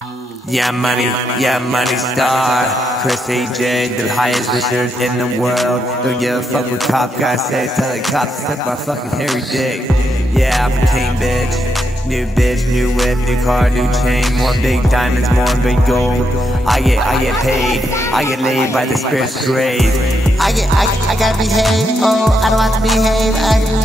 Yeah, money, yeah, money star. Chris AJ, the highest wizard in the world. Don't give a fuck what cop guys say. Tell the cops to suck my fucking hairy dick. Yeah, I'm a king, bitch. New bitch, new whip, new car, new chain, more big diamonds, more big gold. I get, I get paid, I get laid by the spirit's grave. I get, I, I gotta behave, oh, I don't have to behave, I can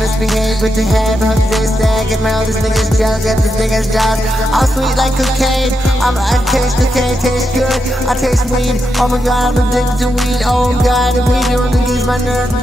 misbehave with the head, hook this, that, get my oldest niggas jealous, get this niggas jealous. I'm sweet like cocaine, I'm, I taste cocaine, taste good, I taste weed, oh my god, I'm addicted to weed, oh god, the weed, you niggas, my nerves,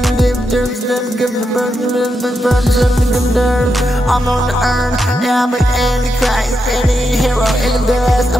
I'm on the earn, yeah, I'm an antichrist, any hero.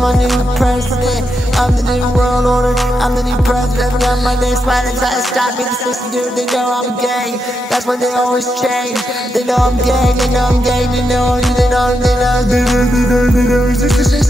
I'm a new president. I'm the new world order. I'm the new president. I'm my next fight and try to stop me. The system, dude, they know I'm gay. That's why they always change. They know I'm gay. They know I'm gay. They know. They know. They know. They know. They know. They know. They know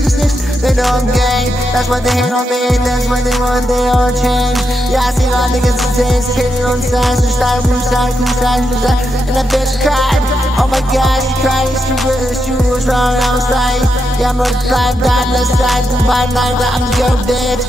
I'm gay. That's why they hate on me. That's why they want they all change. Yeah, I see a lot of niggas today. Skating on sides, side, who side, who side, who side, and that bitch cried. Oh my god, she cried. She was, she was wrong, I was right. Yeah, I'm a five dot, let's side to my nine, I'm your bitch.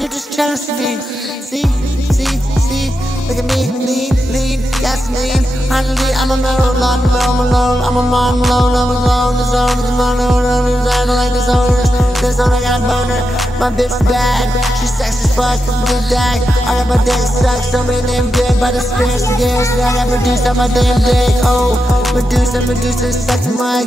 You're just jealous of me. See, see, see. Look at me, lean, lean, gasoline. Honey, I'm a mellow, I'm alone, alone. I'm a man, alone, I'm alone. The zone is my own, I don't like the zone. Zone, I got a boner. My bitch bad, she sexy as fuck, good die. I got my dick sucked, so many damn good, but it's spirits again. So I got reduced on my damn dick. Oh, Medusa, Medusa, sucks my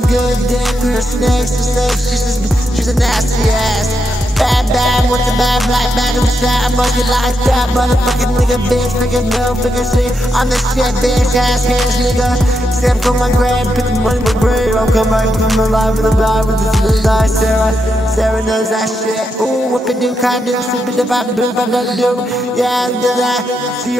good dick. Her snakes, her snakes, she's, just, she's a nasty ass. Bad, bad, with the bad black bad who's sad, I'm get like that Motherfucking nigga, bitch, nigga, no, figure shit. I'm the shit, bitch, ass hands, nigga. Except for my grave, put the money my grave. I'll come back to my life with a vibe with this little nice Sarah Sarah knows that shit, ooh, what can do, can do Stupid if I do, if I don't do Yeah, I do that, she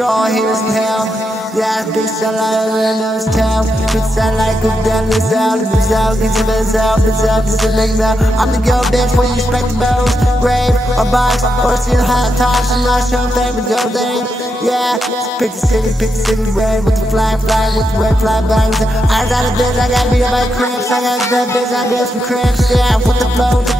all here as hell yeah, bitch, I like her in those town. Bitch, I like her down the south. Bitch, out, get some ass out. Bitch, out, just a nigga out. I'm the girl, bitch, when you expect the bells. Grave, or box, or the hot tops. I'm not sure if they would go there. Yeah, pick the city, pick the city red with the flag, flag with the red flag bangs. I got a bitch, I got me on my cramps. I got that bitch, I got some cramps. Yeah, with the flow, the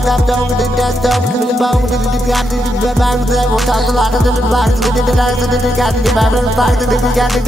top over the dust over the bone, with the got the the bang, the we'll talk a lot of the blocks, did the last, the got the bang, the blocks, the got the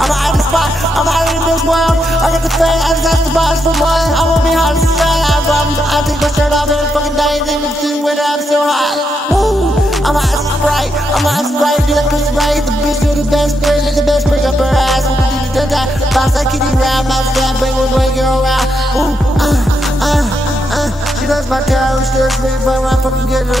I'm out of the spot, I'm out of this world. I got the fame, I just have to buy for one. I won't be hard to say, I'm I think my shirt off every fucking day, even do when I'm so hot. Woo! I'm hot Sprite, I'm hot Sprite, do that pussy right. The bitch do the best friend, the best break up her ass. When we do that, bounce that kitty round, bounce that, bring one boy girl around. Ooh, uh, uh, uh. She loves my toes, she loves me, but I fucking get her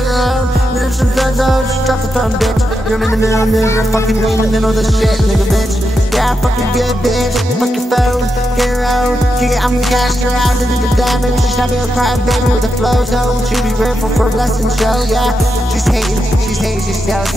around. With some guns out, drop the phone, bitch. You're in the middle, nigga, fucking me in the middle of the shit, nigga, bitch. Yeah, fucking good, bitch. Fuck your phone, get around, kick it, I'm gonna cash her out. Do the diamond, she's not be a cry, baby, with the flow zone. She be grateful for blessing show, yeah. She's hating she's hating, she's jealous.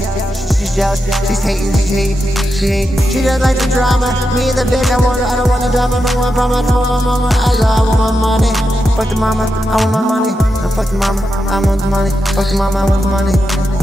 She's jealous, she's hating, she's hating, she hating. She just like the drama. Me and the bitch, I want, I don't want the drama, no one problem. I want my mama, I love, I want my money. Fuck the mama, I want my money. Fuck the mama, I want the money. Fuck the mama, I want the money.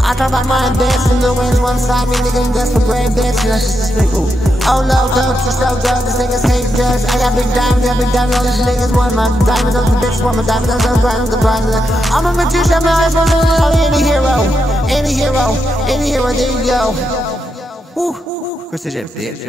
I talk about my best and the wings one side, me nigga, that's for great bitch. That's just a ooh. Oh no, coach, you're so good. This niggas hate judge. I got big diamonds, got big diamonds. All these niggas want my diamonds. All the bitches want my diamonds. I'm grind, I'm. I'm a magician, I'm a I'm any hero. Any hero, any hero, there you go. Woo. Chris, bitch,